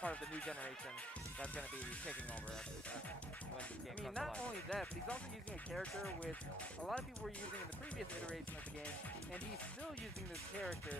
part of the new generation that's going to be taking over at, at when this game I mean, not alive. only that, but he's also using a character which a lot of people were using in the previous iteration of the game, and he's still using this character,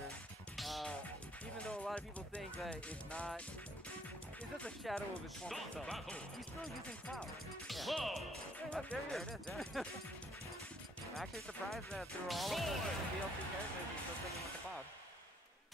uh, even though a lot of people think that it's not, it's just a shadow of his former self. He's still using Cloud. Yeah. Hey, look, there he There is. it is, yeah. I'm actually surprised that through all of the different DLC characters, he's still sticking with the cloud.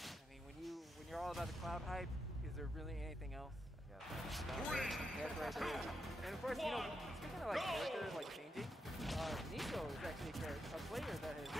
I mean, when you when you're all about the Cloud hype, is there really anything else? Yeah. That's right. And of course, you know, speaking of like characters like changing, uh, Nicko is actually a, a player that has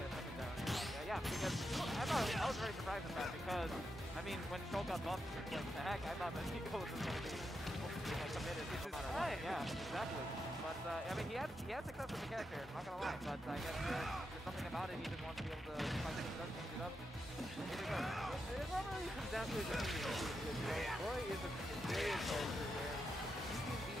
when Shulk got buffed, like, the heck, I thought that Nicko was going to be you know, committed no matter what. time. Yeah, exactly. But, uh, I mean, he had, he had success with the character, I'm not going to lie, but I guess there's, there's something about it, he just wants to be able to find things up, change it up. Here we go. It probably comes down to his opinion. Because, you know, Roy is a very character where he can be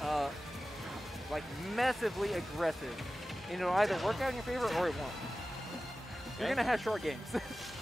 uh, like massively aggressive. And it'll either work out in your favor or it won't. You're gonna have short games.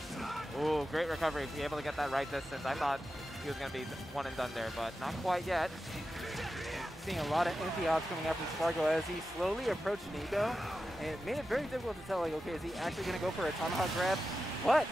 Ooh, great recovery. To be able to get that right distance. I thought he was going to be one and done there, but not quite yet. Seeing a lot of empty ops coming out from Sparg0 as he slowly approached Nicko. And it made it very difficult to tell, like, okay, is he actually gonna go for a tomahawk grab? But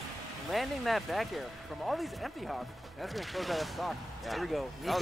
landing that back air from all these empty hops, that's gonna close out a stock. Yeah. Here we go. Nicko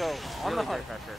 on the really hunt. great pressure.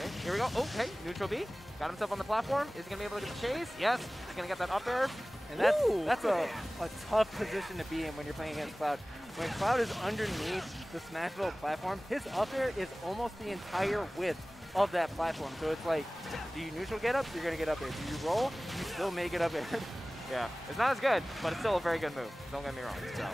Okay, here we go. Okay, neutral B. Got himself on the platform. Is he going to be able to get the chase? Yes. He's going to get that up air. And that's Ooh. that's a, a tough position to be in when you're playing against Cloud. When Cloud is underneath the Smashville platform, his up air is almost the entire width of that platform. So it's like, do you neutral get up? You're gonna get up air. Do you roll? You still may get up air. Yeah, it's not as good, but it's still a very good move. Don't get me wrong. So.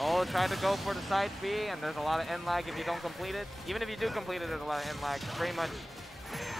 Oh, try to go for the side B, and there's a lot of end lag if you don't complete it. Even if you do complete it, there's a lot of end lag. Pretty much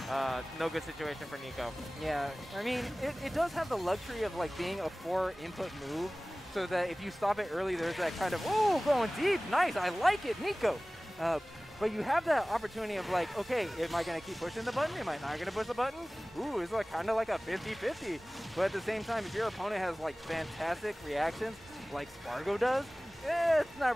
uh, no good situation for Nicko. yeah, I mean, it, it does have the luxury of like being a four input move, so that if you stop it early, there's that kind of, oh, going deep, nice, I like it, Nicko. Uh, but you have that opportunity of like, okay, am I going to keep pushing the button? Am I not going to push the button? Ooh, it's like kind of like a 50-50. But at the same time, if your opponent has like fantastic reactions, like Sparg0 does, eh, it's not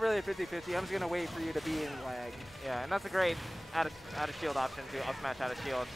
really a 50-50. I'm just going to wait for you to be in lag. Yeah, and that's a great out of, out of shield option too. Up smash out of shield.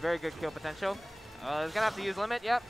Very good kill potential. Uh, he's gonna have to use limit, yep.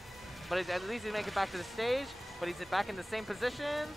But at least he's making it back to the stage. But he's back in the same position.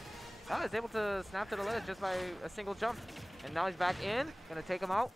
Oh, he's able to snap to the ledge just by a single jump. And now he's back in. Gonna take him out.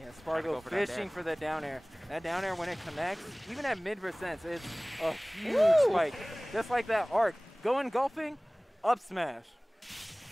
Yeah, Sparg0 go for fishing for that down air. That down air when it connects, even at mid percents, it's a huge Woo! spike. Just like that arc. Going golfing, up smash.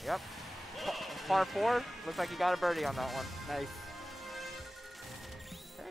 Yep. Par four. Looks like he got a birdie on that one. Nice.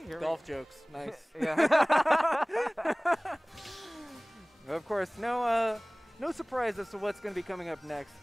We Golf jokes. Nice. yeah. of course, no uh, no surprise as to what's going to be coming up next.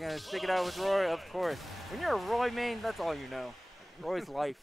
To stick it out with Roy, of course. When you're a Roy main, that's all you know. Roy's life.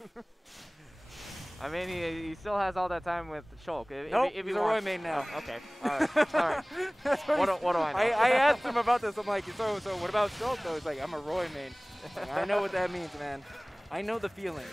I mean, he, he still has all that time with Shulk. If, Nope, if he's he a Roy main now. Oh, okay. All right. All right. What What do, what do I know? I, I asked him about this. I'm like, so so what about Shulk though? He's like, I'm a Roy main. Like, I know what that means, man. I know the feeling.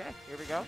okay, here we go.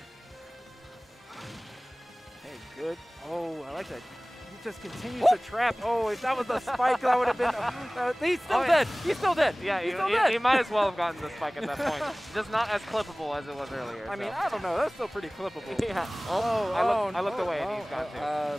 Hey, good. Oh, I like that. He just continues to trap. Oh, if that was a spike, that would have been. Uh, he's still Oh, dead. He's still dead. Yeah, he's he, still he, dead. he might as well have gotten the spike at that point. Just not as clippable as it was earlier. I mean. I don't know. That's still pretty clippable. yeah. Oh, I, oh, looked, I looked oh, away and oh, he's gone too. uh,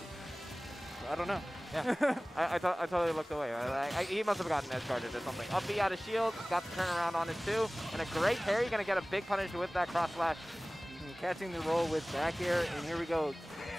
I don't know. yeah. I, I, I totally looked away. I, I, he must have gotten edge guarded or something. Up B out of shield, got the turnaround on it too. And a great parry, gonna get a big punish with that cross slash. Mhm, Catching the roll with back air, and here we go.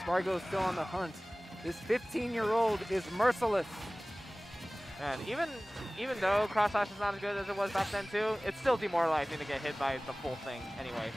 Sparg0's still on the hunt. This 15-year-old is merciless. And even even though cross slash is not as good as it was back then too, it's still demoralizing to get hit by the full thing anyway.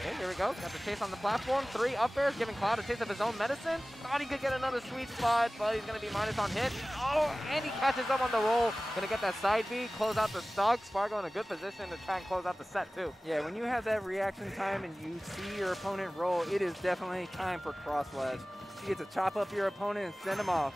Okay, here we go. Got the chase on the platform. Three up airs, giving Cloud a taste of his own medicine. Thought he could get another sweet spot, but he's going to be minus on hit. Oh, and he catches up on the roll. Going to get that side B, close out the stock. Sparg0 in a good position to try and close out the set too. Yeah, when you have that reaction time and you see your opponent roll, it is definitely time for cross slash. You get to chop up your opponent and send him off.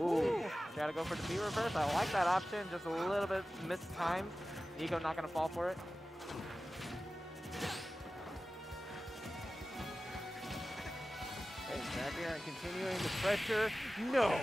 Ooh, gotta go for the B reverse. I like that option. Just a little bit mistimed. Nicko not gonna fall for it. Okay, Zapier continuing the pressure. No,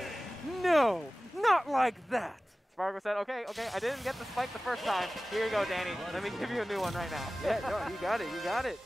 no, not like that. Sparg0 said, okay, okay, I didn't get the spike the first time. Here you go, Danny. Let me give you a new one right now. Yeah, no, you got it, you got it.